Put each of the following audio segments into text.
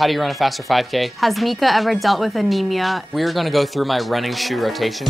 how do you run a faster 5K? Has Mica ever dealt with anemia? We're gonna go through my running shoe rotation.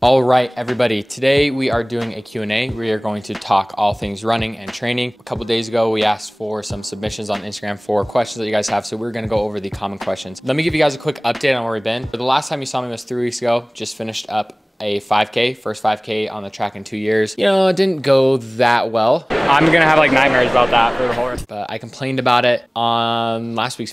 All right, everybody. Today we are doing a Q&A. We are going to talk all things running and training. A couple days ago, we asked for some submissions on Instagram for questions that you guys have. So we're gonna go over the common questions. Let me give you guys a quick update on where we've been. The last time you saw me was three weeks ago. Just finished up a 5K, first 5K on the track in two years. You know, it didn't go that well. I'm gonna have like nightmares about that for the whole rest. But I complained about it on last week's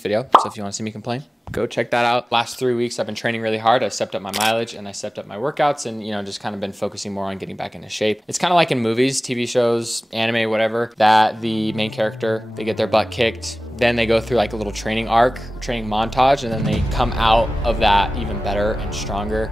video. So if you wanna see me complain, go check that out. Last three weeks, I've been training really hard. I stepped up my mileage and I stepped up my workouts and, you know, just kind of been focusing more on getting back into shape. It's kind of like in movies, TV shows, anime, whatever, that the main character, they get their butt kicked. Then they go through like a little training arc, training montage, and then they come out of that even better and stronger.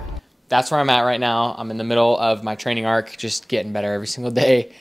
That's where I'm at right now. I'm in the middle of my training arc, just getting better every single day.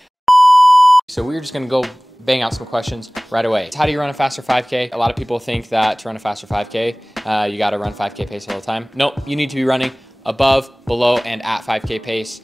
So we're just gonna go bang out some questions right away. How do you run a faster 5K? A lot of people think that to run a faster 5K, uh, you gotta run 5K pace all the time. Nope, you need to be running above, below, and at 5K pace,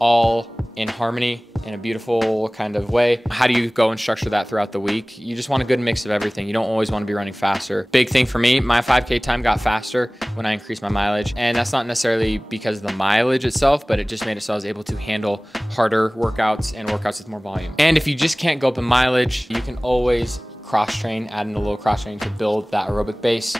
all in harmony in a beautiful kind of way. How do you go and structure that throughout the week? You just want a good mix of everything. You don't always want to be running faster. Big thing for me, my 5K time got faster when I increased my mileage. And that's not necessarily because of the mileage itself, but it just made it so I was able to handle harder workouts and workouts with more volume. And if you just can't go up in mileage, you can always cross train, add in a little cross train to build that aerobic base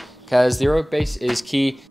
because the aerobic base is key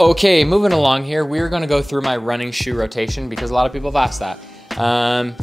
Okay, moving along here, we're gonna go through my running shoe rotation because a lot of people have asked that. Um,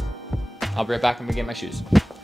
I'll be right back when we get my shoes.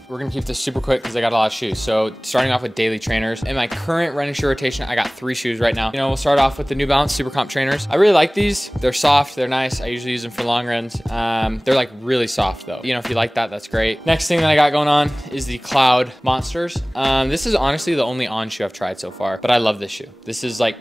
We're gonna keep this super quick because I got a lot of shoes. So starting off with daily trainers. In my current running shoe rotation, I got three shoes right now. You know, we'll start off with the New Balance Super Comp trainers. I really like these. They're soft, they're nice. I usually use them for long runs. Um, they're like really soft though. You know, if you like that, that's great. Next thing that I got going on is the Cloud Monsters. Um, this is honestly the only on shoe I've tried so far, but I love this shoe. This is like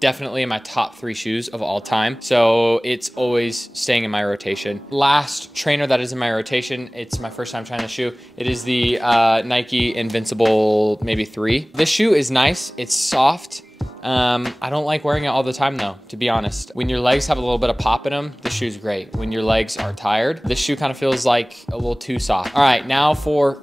definitely in my top three shoes of all time. So it's always staying in my rotation. Last trainer that is in my rotation, it's my first time trying the shoe. It is the uh, Nike Invincible maybe three. This shoe is nice, it's soft, um, I don't like wearing it all the time though, to be honest. When your legs have a little bit of pop in them, the shoe's great. When your legs are tired, this shoe kind of feels like a little too soft. All right, now for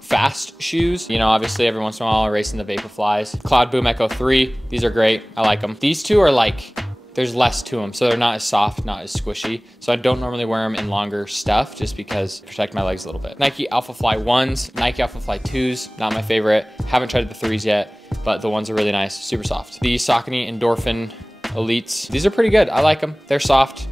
fast shoes. You know, obviously every once in a while I'm racing the Vaporflies. Cloud Boom Echo 3, these are great, I like them. These two are like, there's less to them. So they're not as soft, not as squishy. So I don't normally wear them in longer stuff just because protect my legs a little bit. Nike Alpha Fly 1s, Nike Alpha Fly 2s, not my favorite. Haven't tried the 3s yet but the ones are really nice, super soft. The Saucony Endorphin Elites. These are pretty good. I like them. They're soft,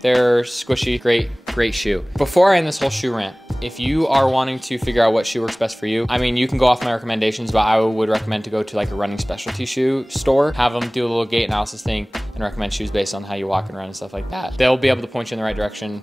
they're squishy, great, great shoe. Before I end this whole shoe rant, if you are wanting to figure out what shoe works best for you, I mean, you can go off my recommendations, but I would recommend to go to like a running specialty shoe store, have them do a little gait analysis thing and recommend shoes based on how you walk and run and stuff like that. They'll be able to point you in the right direction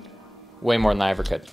way more than I ever could.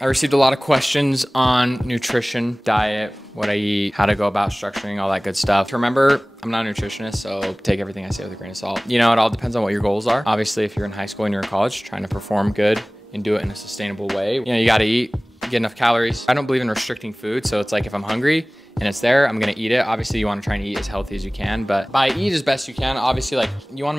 I received a lot of questions on nutrition, diet, what I eat, how to go about structuring, all that good stuff. Remember, I'm not a nutritionist, so take everything I say with a grain of salt. You know, it all depends on what your goals are. Obviously, if you're in high school and you're in college, trying to perform good and do it in a sustainable way, you know, you gotta eat, get enough calories. I don't believe in restricting food, so it's like if I'm hungry, and it's there, I'm gonna eat it. Obviously you wanna try and eat as healthy as you can, but by eat as best you can, obviously like you wanna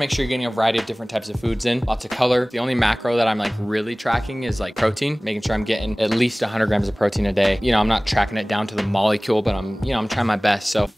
make sure you're getting a variety of different types of foods in, lots of color. The only macro that I'm like really tracking is like protein, making sure I'm getting at least 100 grams of protein a day. You know, I'm not tracking it down to the molecule, but I'm, you know, I'm trying my best, so.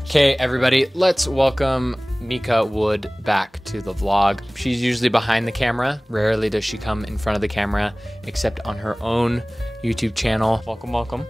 Okay, everybody, let's welcome Mica Wood back to the vlog. She's usually behind the camera. Rarely does she come in front of the camera, except on her own YouTube channel. Welcome, welcome.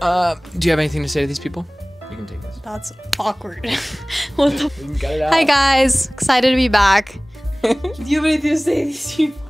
Uh, do you have anything to say to these people? You can take this. That's awkward. what the? Hi guys, excited to be back. do you have anything to say to these people?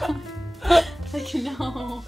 like no.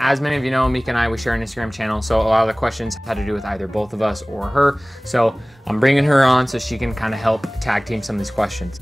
As many of you know, Mica and I, we share an Instagram channel, so a lot of the questions had to do with either both of us or her. So I'm bringing her on so she can kind of help tag team some of these questions.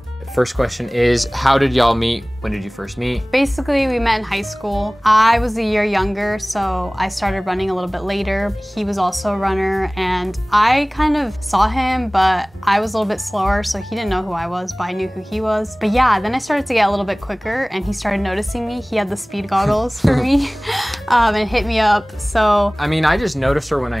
First question is, how did y'all meet? When did you first meet? Basically, we met in high school. I was a year younger, so I started running a little bit later. He was also a runner, and I kind of saw him, but I was a little bit slower, so he didn't know who I was, but I knew who he was. But yeah, then I started to get a little bit quicker, and he started noticing me. He had the speed goggles for me um, and hit me up, so. I mean, I just noticed her when I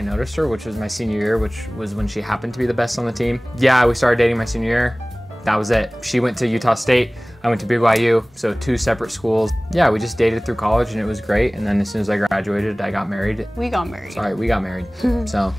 noticed her, which was my senior year, which was when she happened to be the best on the team. Yeah, we started dating my senior year that was it. She went to Utah State. I went to BYU, so two separate schools. Yeah, we just dated through college and it was great. And then as soon as I graduated, I got married. We got married. Sorry, we got married. so.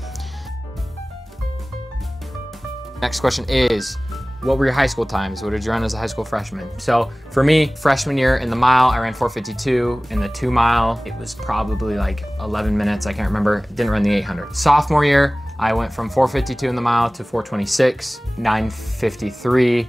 Next question is, what were your high school times? What did you run as a high school freshman? So for me, freshman year in the mile, I ran 452. In the two mile, it was probably like 11 minutes. I can't remember. Didn't run the 800. Sophomore year, I went from 452 in the mile to 426, 953,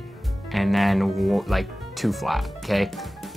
and then like two flat, okay?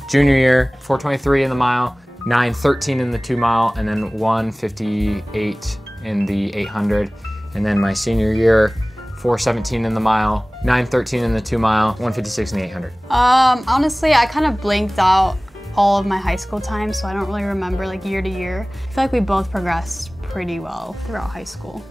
Junior year, 423 in the mile, 913 in the two mile, and then 158 in the 800. And then my senior year, 417 in the mile, 913 in the two mile, 156 in the 800. Um, honestly, I kind of blinked out all of my high school time, so I don't really remember like year to year. I feel like we both progressed pretty well throughout high school.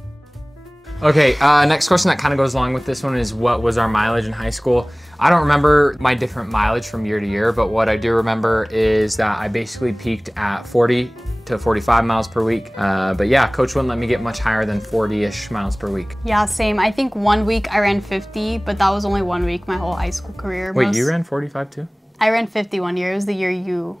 Okay, uh, next question that kind of goes along with this one is what was our mileage in high school? I don't remember my different mileage from year to year, but what I do remember is that I basically peaked at 40 to 45 miles per week. Uh, but yeah, coach wouldn't let me get much higher than 40-ish miles per week. Yeah, same. I think one week I ran 50, but that was only one week my whole high school career. Wait, Most, you ran 45 too? I ran 50 one year. It was the year you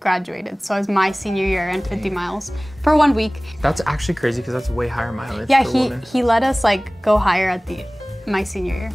graduated. So it was my senior year and 50 miles for one week. That's actually crazy because that's way higher mileage. Yeah, he, he let us like go higher at the my senior year.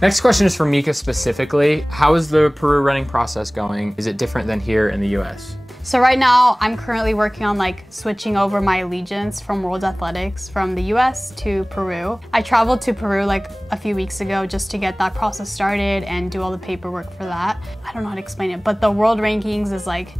Next question is for Mica specifically. How is the Peru running process going? Is it different than here in the US? So right now I'm currently working on like switching over my allegiance from World Athletics from the US to Peru. I traveled to Peru like a few weeks ago just to get that process started and do all the paperwork for that. I don't know how to explain it, but the world rankings is like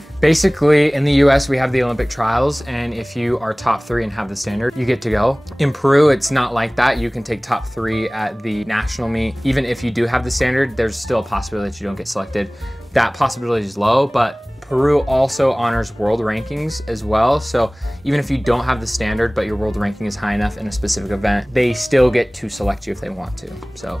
Basically, in the US, we have the Olympic trials, and if you are top three and have the standard, you get to go. In Peru, it's not like that. You can take top three at the national meet. Even if you do have the standard, there's still a possibility that you don't get selected. That possibility is low, but Peru also honors world rankings as well. So even if you don't have the standard, but your world ranking is high enough in a specific event, they still get to select you if they want to. So.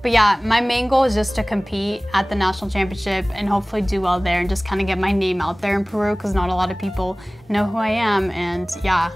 But yeah, my main goal is just to compete at the national championship and hopefully do well there and just kind of get my name out there in Peru because not a lot of people know who I am. And yeah,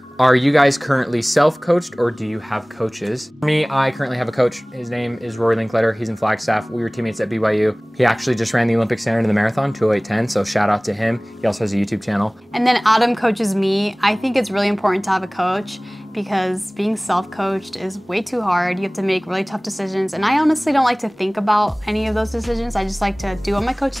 are you guys currently self-coached or do you have coaches? For me, I currently have a coach. His name is Rory Linkletter. He's in Flagstaff. We were teammates at BYU. He actually just ran the Olympic Standard in the marathon, 208.10, so shout out to him. He also has a YouTube channel. And then Adam coaches me. I think it's really important to have a coach because being self-coached is way too hard. You have to make really tough decisions. And I honestly don't like to think about any of those decisions. I just like to do what my coach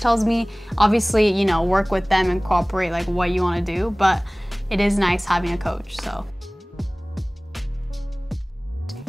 tells me. Obviously, you know, work with them and cooperate like what you want to do. But it is nice having a coach, so.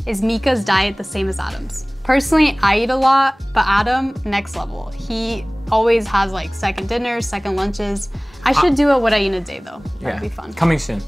Is Mica's diet the same as Adam's? Personally, I eat a lot, but Adam, next level. He always has like second dinners, second lunches. I should uh, do a what I eat in a day though. That'd yeah. be fun. Coming soon.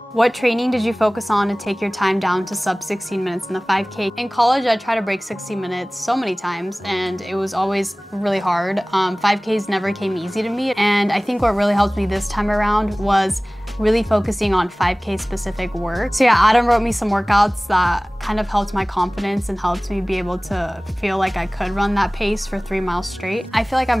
What training did you focus on to take your time down to sub 16 minutes in the 5K? In college, I tried to break 60 minutes so many times and it was always really hard. Um, 5Ks never came easy to me. And I think what really helped me this time around was really focusing on 5K specific work. So yeah, Adam wrote me some workouts that kind of helped my confidence and helped me be able to feel like I could run that pace for three miles straight. I feel like I'm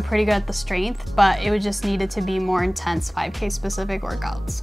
pretty good at the strength, but it would just needed to be more intense 5K specific workouts.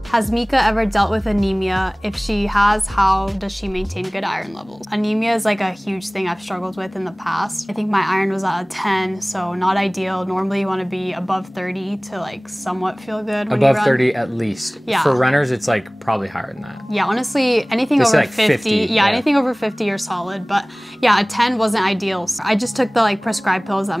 Has Mica ever dealt with anemia? If she has, how does she maintain good iron levels? Anemia is like a huge thing I've struggled with in the past. I think my iron was at a 10, so not ideal. Normally you want to be above 30 to like somewhat feel good Above 30 at least. Yeah. For runners, it's like probably higher than that. Yeah, honestly, anything over like 50, 50 yeah, yeah, anything over 50 you're solid. But yeah, a 10 wasn't ideal. So I just took the like prescribed pills that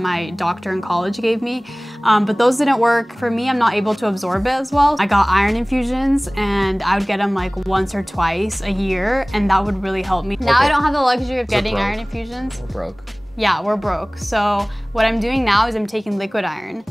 my doctor in college gave me. Um, but those didn't work. For me, I'm not able to absorb it as well. I got iron infusions and I would get them like once or twice a year and that would really help me. Now I don't have the luxury of getting iron infusions. We're broke. Yeah, we're broke. So what I'm doing now is I'm taking liquid iron.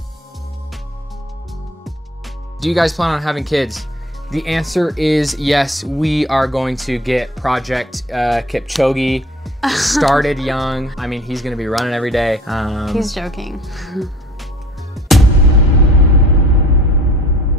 Do you guys plan on having kids? The answer is yes, we are going to get Project uh, Kipchoge started young. I mean, he's gonna be running every day. Um, he's joking.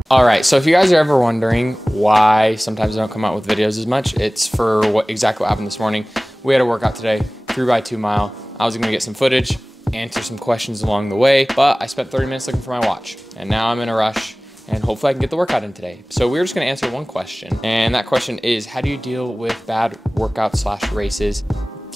All right, so if you guys are ever wondering why sometimes I don't come out with videos as much, it's for what exactly what happened this morning. We had a workout today, three by two mile. I was gonna get some footage, answer some questions along the way, but I spent 30 minutes looking for my watch. And now I'm in a rush and hopefully I can get the workout in today. So we're just gonna answer one question, and that question is, how do you deal with bad workout slash races?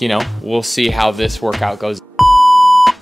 You know, we'll see how this workout goes.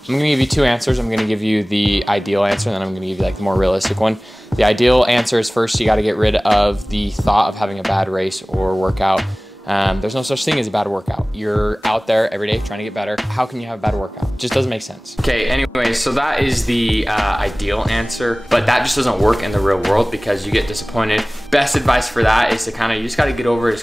I'm gonna give you two answers. I'm gonna give you the ideal answer, and then I'm gonna give you like the more realistic one. The ideal answer is first, you gotta get rid of the thought of having a bad race or workout. Um, there's no such thing as a bad workout. You're out there every day trying to get better. How can you have a bad workout? It just doesn't make sense. Okay, anyway, so that is the uh, ideal answer, but that just doesn't work in the real world because you get disappointed. Best advice for that is to kind of, you just gotta get over it as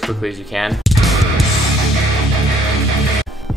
quickly as you can.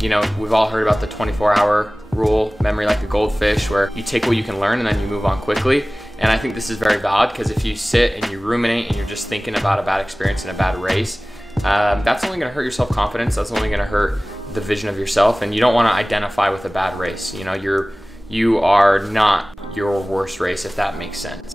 You know, we've all heard about the 24 hour rule, memory like a goldfish, where you take what you can learn and then you move on quickly. And I think this is very valid because if you sit and you ruminate and you're just thinking about a bad experience and a bad race, um, that's only gonna hurt your self-confidence. That's only gonna hurt the vision of yourself. And you don't wanna identify with a bad race. You know, you're, you are not your worst race, if that makes sense.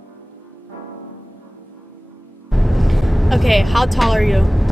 Okay, how tall are you?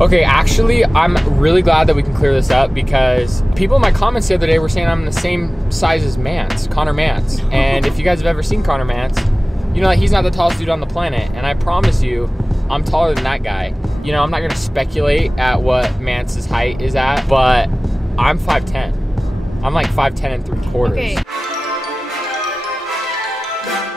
Okay, actually, I'm really glad that we can clear this up because people in my comments the other day were saying I'm the same size as Mantz, Connor Mantz. And if you guys have ever seen Connor Mantz, you know that he's not the tallest dude on the planet. And I promise you, I'm taller than that guy. You know, I'm not gonna speculate at what Mantz's height is at, but I'm 5'10. I'm like 5'10 and three quarters. Okay.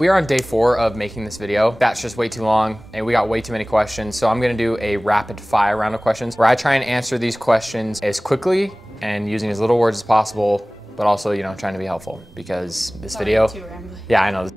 We are on day four of making this video. That's just way too long and we got way too many questions. So I'm gonna do a rapid fire round of questions where I try and answer these questions as quickly and using as little words as possible, but also, you know, trying to be helpful because this Sorry, video, too yeah, I know.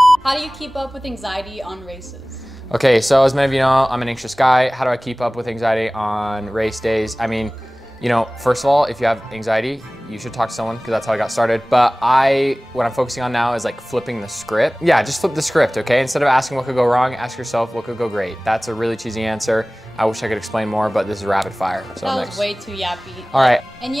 How do you keep up with anxiety on races? Okay, so as many of you know, I'm an anxious guy. How do I keep up with anxiety on race days? I mean, you know, first of all, if you have anxiety, you should talk to someone because that's how I got started. But I, what I'm focusing on now is like flipping the script. Yeah, just flip the script, okay? Instead of asking what could go wrong, ask yourself what could go great. That's a really cheesy answer. I wish I could explain more, but this is rapid fire. So That next. was way too yappy. All right, Any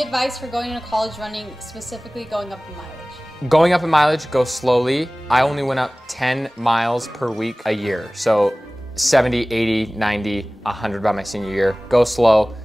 advice for going into college running, specifically going up in mileage? Going up in mileage, go slowly. I only went up 10 miles per week a year. So 70, 80, 90, 100 by my senior year. Go slow,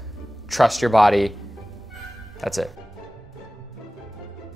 trust your body. That's it.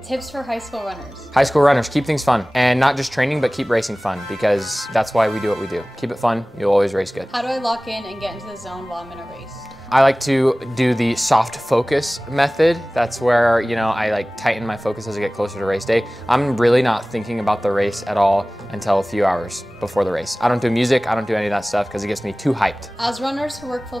Tips for high school runners. High school runners, keep things fun. And not just training, but keep racing fun because that's why we do what we do. Keep it fun, you'll always race good. How do I lock in and get into the zone while I'm in a race? I like to do the soft focus method. That's where, you know, I like tighten my focus as I get closer to race day. I'm really not thinking about the race at all until a few hours before the race. I don't do music, I don't do any of that stuff because it gets me too hyped. As runners who work full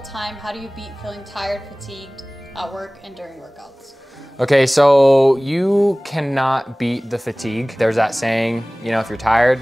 time, how do you beat feeling tired, fatigued at work and during workouts? Okay, so you cannot beat the fatigue. There's that saying, you know, if you're tired,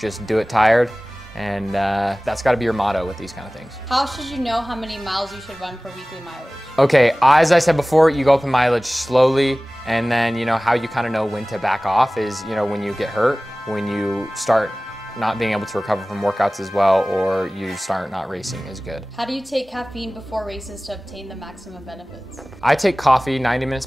just do it tired. And uh, that's gotta be your motto with these kind of things. How should you know how many miles you should run per weekly mileage? Okay, as I said before, you go up in mileage slowly, and then you know how you kind of know when to back off is you know when you get hurt, when you start not being able to recover from workouts as well, or you start not racing as good. How do you take caffeine before races to obtain the maximum benefits? I take coffee 90 minutes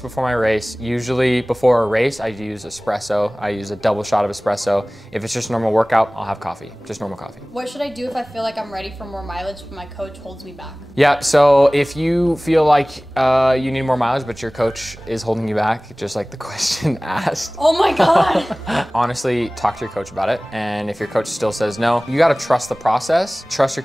before my race. Usually before a race, I use espresso. I use a double shot of espresso. If it's just normal workout, I'll have coffee, just normal coffee. What should I do if I feel like I'm ready for more mileage but my coach holds me back? Yeah, so if you feel like uh, you need more mileage, but your coach is holding you back, just like the question asked, Oh my god! honestly talk to your coach about it and if your coach still says no. You got to trust the process. Trust your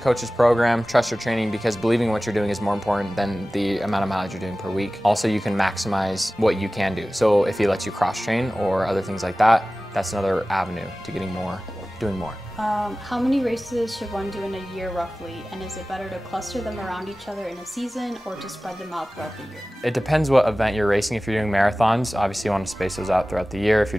coach's program. Trust your training because believing what you're doing is more important than the amount of mileage you're doing per week. Also you can maximize what you can do. So if he lets you cross train or other things like that that's another avenue to getting more doing more um, how many races should one do in a year roughly? And is it better to cluster them around each other in a season or to spread them out throughout the year? It depends what event you're racing. If you're doing marathons, obviously you want to space those out throughout the year. If you're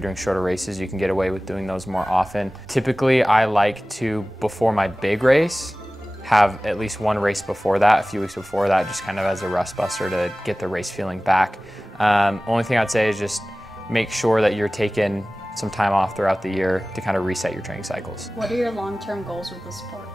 doing shorter races, you can get away with doing those more often. Typically, I like to, before my big race, have at least one race before that, a few weeks before that, just kind of as a rust buster to get the race feeling back. Um, only thing I'd say is just make sure that you're taking some time off throughout the year to kind of reset your training cycles. What are your long-term goals with the sport?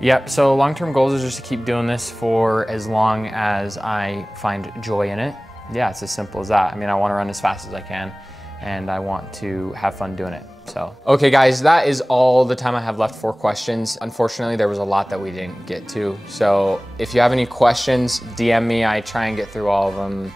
Yep, so long-term goals is just to keep doing this for as long as I find joy in it. Yeah, it's as simple as that. I mean, I want to run as fast as I can and I want to have fun doing it. So, okay guys, that is all the time I have left for questions. Unfortunately, there was a lot that we didn't get to. So if you have any questions, DM me. I try and get through all of them,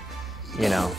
you know.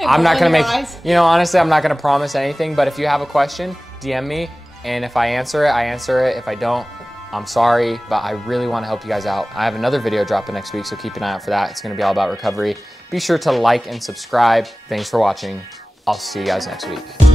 I'm not gonna make, eyes. you know, honestly, I'm not gonna promise anything, but if you have a question, DM me And if I answer it, I answer it. If I don't, I'm sorry, but I really want to help you guys out. I have another video dropping next week, so keep an eye out for that. It's going to be all about recovery. Be sure to like and subscribe. Thanks for watching. I'll see you guys next week.